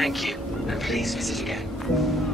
Thank you, and please visit again.